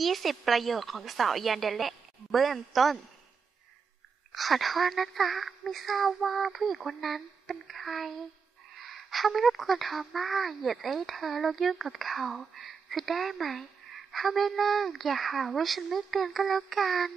20 ประโยคของสาวยันเดเละเบื้องต้น ขอโทษนะจ๊ะ ไม่ทราบว่าผู้หญิงคนนั้นเป็นใคร ถ้าไม่รบกวนเธอมากอย่าให้เธอเลิกยุ่งกับเขาจะได้ไหม ถ้าไม่เลิกอย่าหาว่าฉันไม่เตือนก็แล้วกัน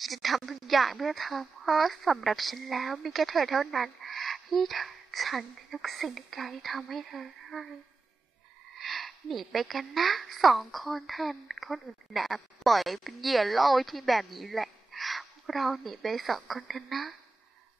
ฉันจะทำทุกอย่างเพื่อเธอเพราะสำหรับฉันแล้วมีแค่เธอเท่านั้น ที่ฉันเป็นทุกสิ่งทุกอย่างที่ทำให้เธอได้ หนีไปกันนะสองคนเธอคนอื่นนะปล่อยเป็นเหยื่อล่อที่แบบนี้แหละ พวกเราหนีไปสองคนเถอะนะ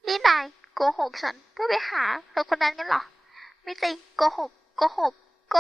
นี่นายโกหกฉันเพื่อไปหาเธอคนนั้นกันเหรอ ไม่จริงโกหกโกหกโก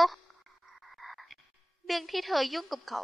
เรื่องที่เธอยุ่งกับเขา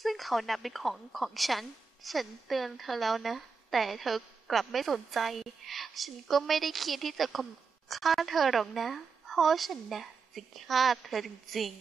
ซึ่งเขานับเป็นของของฉัน ฉันเตือนเธอแล้วนะ แต่เธอกลับไม่สนใจ ฉันก็ไม่ได้คิดที่จะข่มฆ่าเธอหรอกนะ เพราะฉันนะ จะฆ่าเธอจริง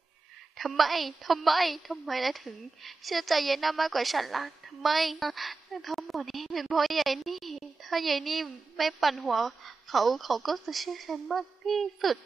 ๆทำไมทำไมทำไมนะถึง เชื่อใจยายน่ามากกว่าฉันล่ะทำไมทั้งหมดนี้เป็นเพราะยายนี่ ถ้ายายนี่ไม่ปั่นหัว เขาเขาก็จะเชื่อฉันมากที่สุด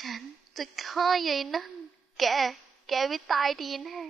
ฉันจะฆ่ายายนั่น แก แกไม่ตายดีแน่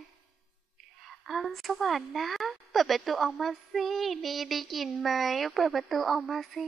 อรุณสวัสดิ์นะ เปิดประตูออกมาสิ นี่ได้ยินไหม เปิดประตูออกมาสิ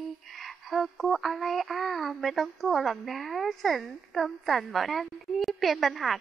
ธอกลัวอะไรอะไม่ต้องกลัวหรอกนะ ฉันกำจัดหมอนั่นที่เป็นปัญหา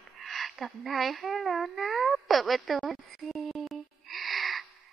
กับนายให้แล้วนะ เปิดประตูสิ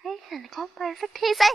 ให้ฉันเข้าไปสักทีสิ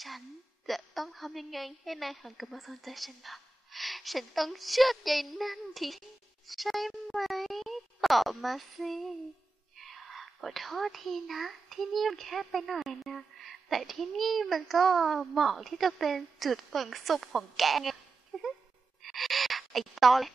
ฉันจะต้องทำยังไงให้นายหันกลับมาสนใจฉันล่ะฉันต้องเชื่อใจนั่นทีใช่ไหม ตอบมาสิ ขอโทษทีนะ ที่นี่มันแคบไปหน่อยนะ แต่ที่นี่มันก็เหมาะที่จะเป็นจุดฝังศพของแกไงไอ้ตอเลย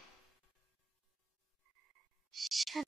ฉัน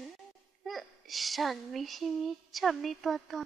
ฉันมีชีวิต ฉันมีตัวตน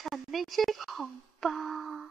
ฉันไม่ใช่ของปลอม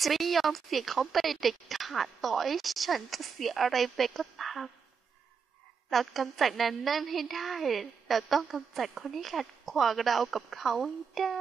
จะไม่ยอมเสียเขาไปเด็ดขาดต่อให้ฉันจะเสียอะไรไปก็ตาม เรากำจัดนั้นนั่นให้ได้ เราต้องกำจัดคนที่ขัดขวางเรากับเขาให้ได้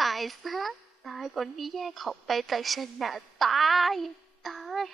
ตายซะตายคนที่แยกเขาไปจากฉันนะตายตาย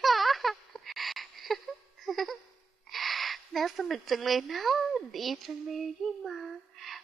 น่าสนุกจังเลยนะ ดีจังเลยที่มา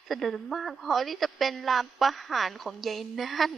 สนุกมากพอที่จะเป็นลามประหารของยายนั่น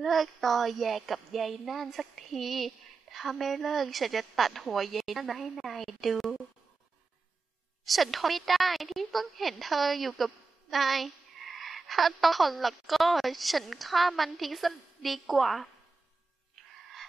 เลิกต่อแยกับยายนั่นสักที ถ้าไม่เลิกฉันจะตัดหัวยายนั่นมาให้นายดู ฉันทนไม่ได้ที่ต้องเห็นเธออยู่กับนาย ถ้าต้องทนแล้วก็ฉันฆ่ามันทิ้งซะดีกว่า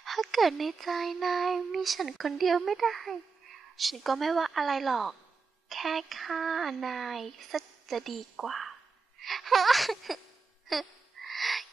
ถ้าเกิดในใจนายมีฉันคนเดียวไม่ได้ ฉันก็ไม่ว่าอะไรหรอก แค่ฆ่านายซะจะดีกว่า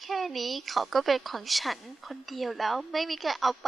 ค่นี้เขาก็เป็นของฉันคนเดียวแล้วไม่มีใครเอาไป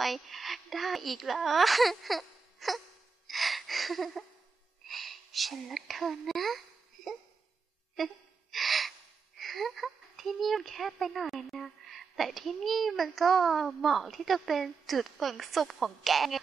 ได้อีกแล้ว ฉันรักเธอนะ ที่นี่มันแคบไปหน่อยนะ แต่ที่นี่มันก็เหมาะที่จะเป็นจุดฝังศพของแกไง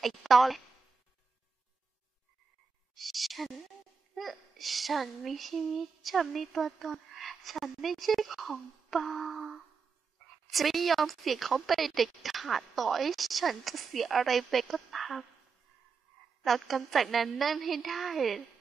ไอ้ตอเลยฉัน ฉันมีชีวิตฉันมีตัวตน ฉันไม่ใช่ของปลอมจะไม่ยอมเสียเขาไปเด็ดขาดต่อให้ฉันจะเสียอะไรไปก็ตามเรากำจัดนั้นนั่นให้ได้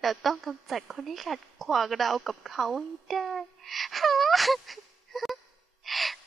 เราต้องกำจัดคนที่ขัดขวางเรากับเขาให้ได้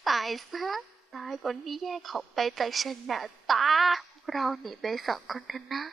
ตายซะตายคนที่แยกเขาไปจากฉันนะตา เราหนีไปสองคนเถอะนะ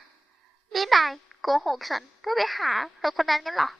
นี่นายโกหกฉันเพื่อไปหาเธอคนนั้นกันเหรอ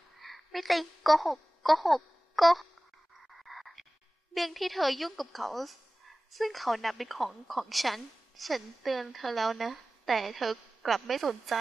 ไม่จริงโกหกโกหกโกเรื่องที่เธอยุ่งกับเขา ซึ่งเขานับเป็นของของฉัน ฉันเตือนเธอแล้วนะ แต่เธอกลับไม่สนใจ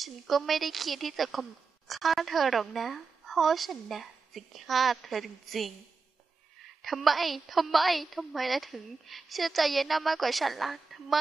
ฉันก็ไม่ได้คิดที่จะข่มฆ่าเธอหรอกนะ เพราะฉันนะจะฆ่าเธอจริงๆ ทำไม ทำไม ทำไมนะถึง เชื่อใจยายน่ามากกว่าฉันล่ะทำไม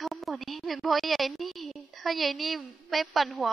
ทั้งหมดนี้เป็นเพราะยายนี่ ถ้ายายนี่ไม่ปั่นหัว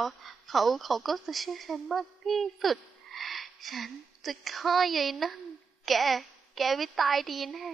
เขาเขาก็จะเชื่อฉันมากที่สุด ฉันจะฆ่ายายนั่น แก แกไม่ตายดีแน่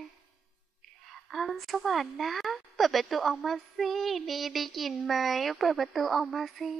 อรุณสวัสดิ์นะ เปิดประตูออกมาสินี่ได้ยินไหม เปิดประตูออกมาสิ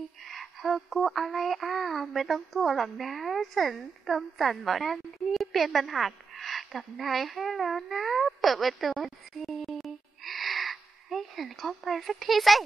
เธอกลัวอะไรอะ ไม่ต้องกลัวหรอกนะ ฉันกำจัดหมอนั่นที่เป็นปัญหา กับนายให้แล้วนะ เปิดประตูสิให้ฉันเข้าไปสักทีสิ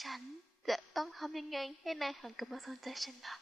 ฉันจะต้องทำยังไงให้นายหันกลับมาสนใจฉันล่ะ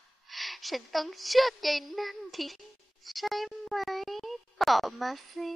ฉันต้องเชื่อใจนั่นทีใช่ไหม ตอบมาสิ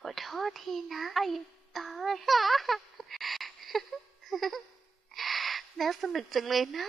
ขอโทษทีนะ ไอ้ตายน่าสนุกจังเลยนะ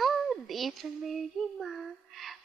ดีจังเลยที่มา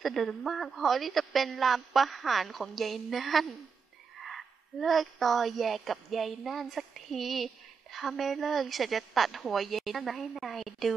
สนุกมากพอที่จะเป็นลามประหารของยายนั่น เลิกตอแยกับยายนั่นสักที ถ้าไม่เลิกฉันจะตัดหัวยายนั่นมาให้นายดู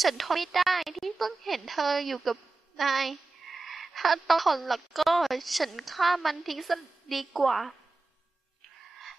ฉันทนไม่ได้ที่ต้องเห็นเธออยู่กับนาย ถ้าต้องทนแล้วก็ฉันฆ่ามันทิ้งซะดีกว่า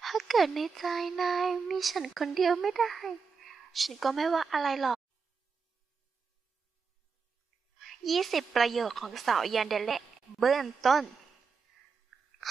ถ้าเกิดในใจนายมีฉันคนเดียวไม่ได้ ฉันก็ไม่ว่าอะไรหรอก ยี่สิบประโยคของสาวยันเดเละเบื้องต้น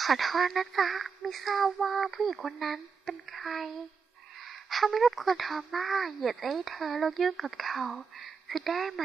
ขอโทษนะจ๊ะไม่ทราบว่าผู้หญิงคนนั้นเป็นใคร ถ้าไม่รบกวนเธอมากอย่าให้เธอเลิกยุ่งกับเขาจะได้ไหม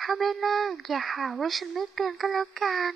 ถ้าไม่เลิกอย่าหาว่าฉันไม่เตือนก็แล้วกัน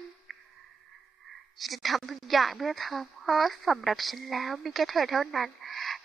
ฉันจะทำทุกอย่างเพื่อเธอเพราะสำหรับฉันแล้วมีแค่เธอเท่านั้น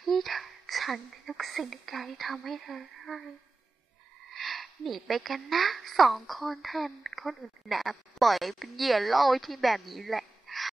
ที่ฉันเป็นทุกสิ่งในการที่ทำให้เธอได้ หนีไปกันนะสองคนเธอคนอื่นนะปล่อยเป็นเหยื่อล่อที่แบบนี้แหละ